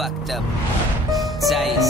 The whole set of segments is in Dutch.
fucked up days.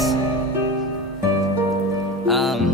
Um,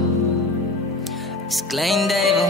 it's Devil.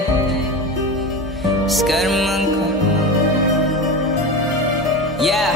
Scaramanga. Yeah.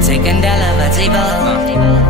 Second elevator.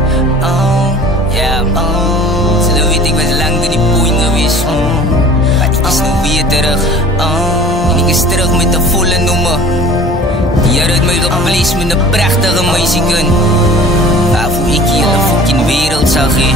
Geplaatst met een prachtige meisje. Waarvoor ik hier de fucking wereld zag, hè.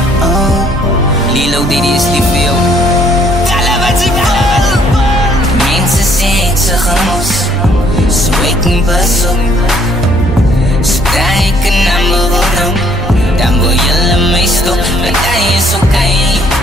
Lilo, dit is lief voor jou. Mensen zien ze. Zo ik een pas op. Zodra ik een naam wil dan wil je mij stop. Maar dat is oké.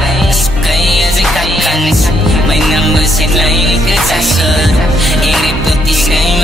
Dat is oké als ik dat kan. Mijn naam is het lijn, ik het zassen. Ik rip tot die schijn,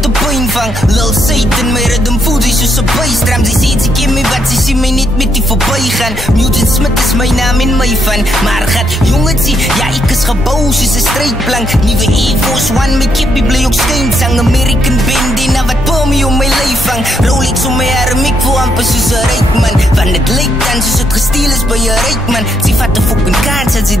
mij, pijn van. Lil Satan, mijn rhythm voelt is zo bijstram. Ze ziet ik me wat, ze zien mij niet met die voorbij gaan. Mutant Smith is mijn naam in mijn van. Maar gaat jongens, ja, ik is geboos, is een strijdplank. Nieuwe Evo's One, mijn kippie blij ook schijnzang. American Bindi, nou wat pommy om mijn lijf hang. Rolex om mijn arm, ik voel amper zoals een rijk man. Van het lijkt dan, zoals het gestiel is bij je rijk man. Ze vat de fucking kans en ze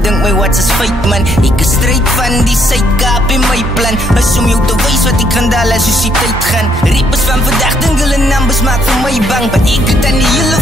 denkt mij wat is fake man. Ik is strijd van die zijkaap in mijn Brooklyn Is om jou te wys wat die kandale soos die tyd gaan Riep is van verdachting, hulle numbers maak vir my bang. Maar ek het aan die hele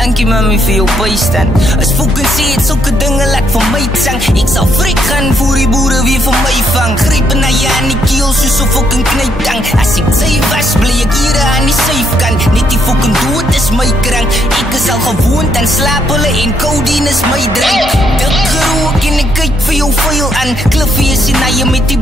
Dankie mami vir jou bystand. As fucking sê dit sulke dinge lek like van my tang. Ek sal freak gaan voor die boere weer vir my vang. Gryp na jou aan die keel soos 'n fucking knyptang. As ek sê was bly ek hier aan die safe kan. Net die fucking dood is my krank. Ek is al gewoond aan slaap hulle en codeine is my drank. Dik gerook en ek kyk vir jou vuil aan. Kliffie is nie na jou met die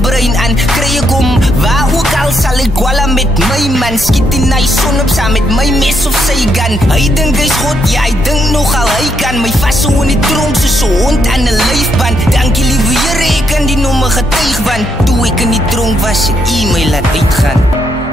man Skitin ay sunob samit may mess of saigan Ay dang guys hot ya ja, ay dang no kalaykan May faso unit trong susuunt aan een leefbaan Dank jullie weer ek aan die nomme getuig van Toe ek in die dronk was ek e-mail laat uitgaan.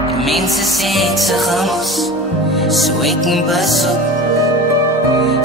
Die mense sê ek se gamos So ek nie pas op.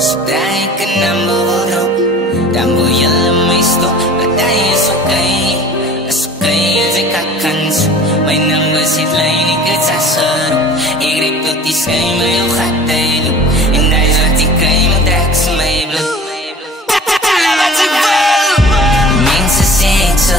Sodra ek een number wil drop Dan wil jylle my stop Maar die is okay. Is okay as ek had Ik die maar je gaat delen. En dat is wat ik krijg, maar dat bloed. Mensen zeggen ze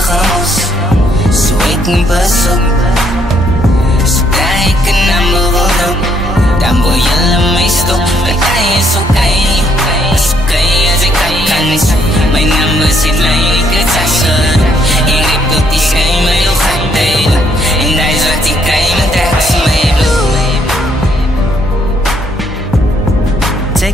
zo ik pas op.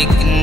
Like.